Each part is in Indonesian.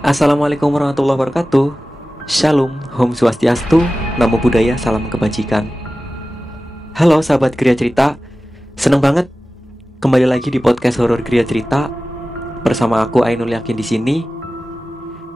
Assalamualaikum warahmatullahi wabarakatuh. Shalom, Om Swastiastu, Namo Buddhaya, Salam Kebajikan. Halo sahabat Gria Cerita. Seneng banget kembali lagi di podcast horor Gria Cerita Bersama aku Ainul Yakin di sini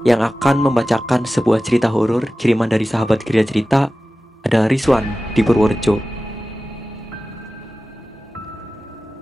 Yang akan membacakan sebuah cerita horor kiriman dari sahabat Gria Cerita Ada Rizwan di Purworejo.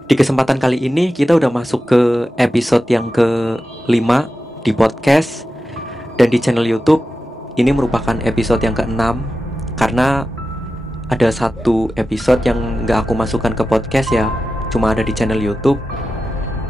Di kesempatan kali ini kita udah masuk ke episode yang ke-5 di podcast dan di channel YouTube. Ini merupakan episode yang ke-6 karena ada satu episode yang nggak aku masukkan ke podcast ya, cuma ada di channel YouTube.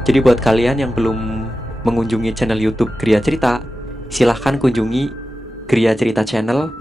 Jadi buat kalian yang belum mengunjungi channel YouTube Gria Cerita, silahkan kunjungi Gria Cerita Channel.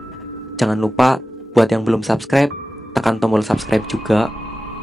Jangan lupa buat yang belum subscribe, tekan tombol subscribe juga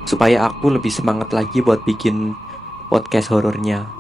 supaya aku lebih semangat lagi buat bikin podcast horornya.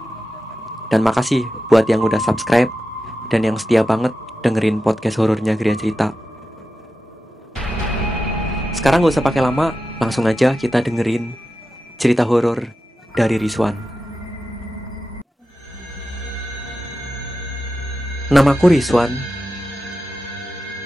Dan makasih buat yang udah subscribe dan yang setia banget dengerin podcast horornya Gria Cerita. Sekarang gak usah pakai lama, langsung aja kita dengerin cerita horor dari Rizwan. Namaku Rizwan.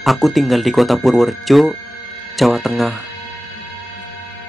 Aku tinggal di kota Purworejo, Jawa Tengah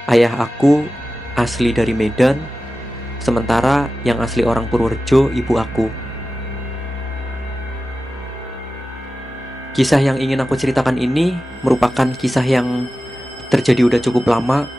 Ayah aku asli dari Medan, sementara yang asli orang Purworejo ibu aku. Kisah yang ingin aku ceritakan ini merupakan kisah yang terjadi udah cukup lama.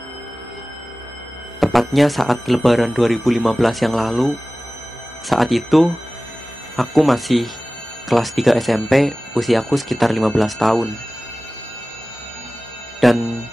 Tepatnya saat lebaran 2015 yang lalu. Saat itu aku masih kelas 3 SMP, usiaku sekitar 15 tahun. Dan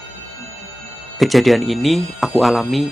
Kejadian ini aku alami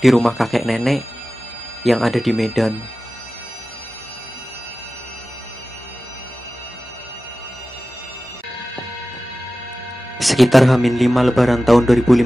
di rumah kakek nenek yang ada di Medan. Sekitar Hamin 5 lebaran tahun 2015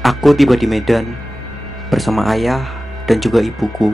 Aku tiba di Medan Bersama ayah dan juga ibuku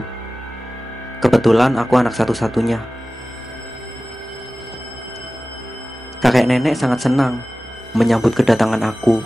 Kebetulan aku anak satu-satunya Kakek nenek sangat senang menyambut kedatangan aku.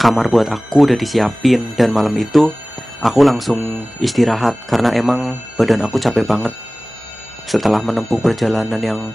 Kamar buat aku udah disiapin dan malam itu aku langsung istirahat karena emang badan aku capek banget setelah menempuh perjalanan yang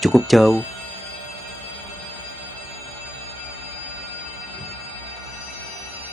cukup jauh.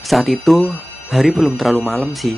Saat itu hari belum terlalu malam sih.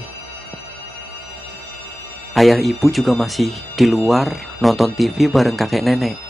Ayah ibu juga masih di luar nonton TV bareng kakek nenek.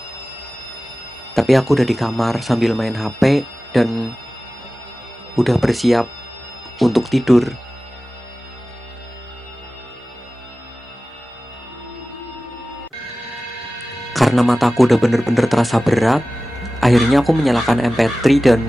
Tapi aku udah di kamar sambil main HP dan udah bersiap untuk tidur. Karena mataku udah bener-bener terasa berat, akhirnya aku menyalakan MP3 dan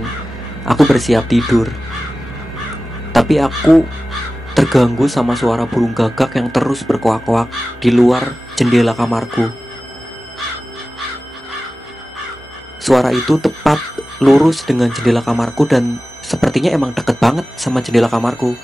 aku bersiap tidur. Tapi aku terganggu sama suara burung gagak yang terus berkoak-koak di luar jendela kamarku. Suara itu tepat lurus dengan jendela kamarku dan sepertinya emang deket banget sama jendela kamarku.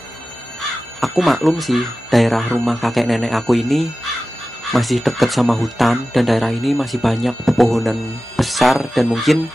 Aku maklum sih, daerah rumah kakek nenek aku ini masih deket sama hutan dan daerah ini masih banyak pepohonan besar dan mungkin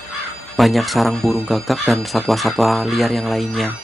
banyak sarang burung gagak dan satwa-satwa liar yang lainnya.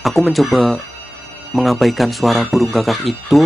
Aku mencoba mengabaikan suara burung gagak itu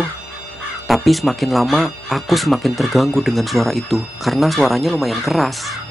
tapi semakin lama aku semakin terganggu dengan suara itu karena suaranya lumayan keras.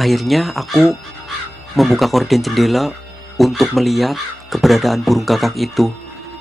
Akhirnya aku membuka korden jendela untuk melihat keberadaan burung gagak itu.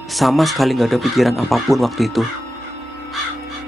Sama sekali nggak ada pikiran apa pun waktu itu.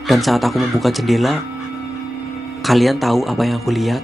Dan saat aku membuka jendela, kalian tahu apa yang aku lihat?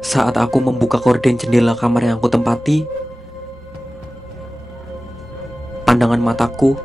Saat aku membuka korden jendela kamar yang aku tempati, Pandangan mataku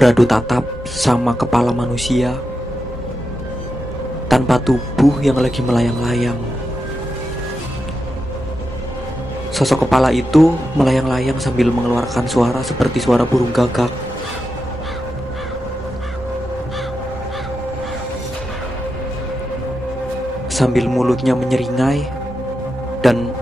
beradu tatap sama kepala manusia tanpa tubuh yang lagi melayang-layang. Sosok kepala itu melayang-layang sambil mengeluarkan suara seperti suara burung gagak. Sambil mulutnya menyeringai dan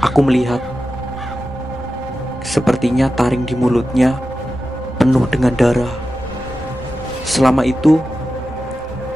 aku melihat Sepertinya taring di mulutnya penuh dengan darah. Selama itu,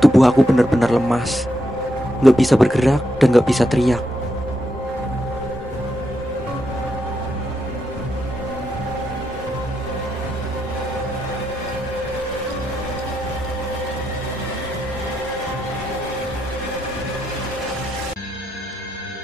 tubuh aku benar-benar lemas. Gak bisa bergerak dan gak bisa teriak.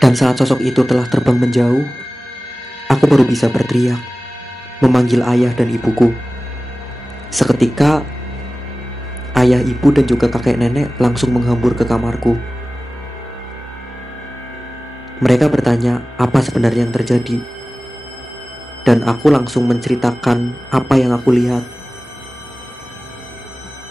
Dan saat sosok itu telah terbang menjauh, aku baru bisa berteriak, memanggil ayah dan ibuku. Seketika, ayah, ibu, dan juga kakek nenek langsung menghambur ke kamarku. Mereka bertanya apa sebenarnya yang terjadi, dan aku langsung menceritakan apa yang aku lihat.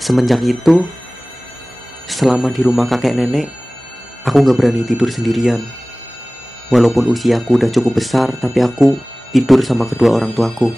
Semenjak itu, selama di rumah kakek nenek, Aku gak berani tidur sendirian. Walaupun usiaku udah cukup besar, tapi aku tidur sama kedua orang tuaku.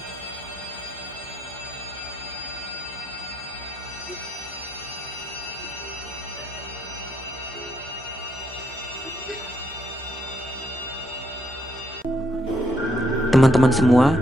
Teman-teman semua,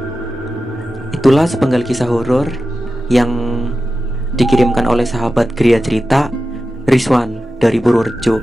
itulah sepenggal kisah horor yang dikirimkan oleh sahabat Gria Cerita Rizwan dari Purworejo.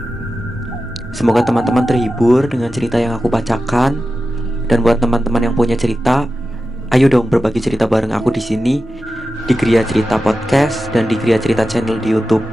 Semoga teman-teman terhibur dengan cerita yang aku bacakan. Dan buat teman-teman yang punya cerita, ayo dong berbagi cerita bareng aku di sini di Gria Cerita Podcast dan di Gria Cerita Channel di YouTube.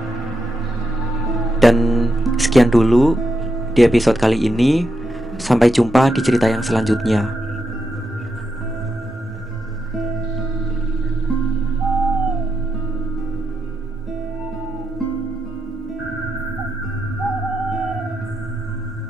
Dan sekian dulu di episode kali ini. Sampai jumpa di cerita yang selanjutnya.